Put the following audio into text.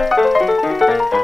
Música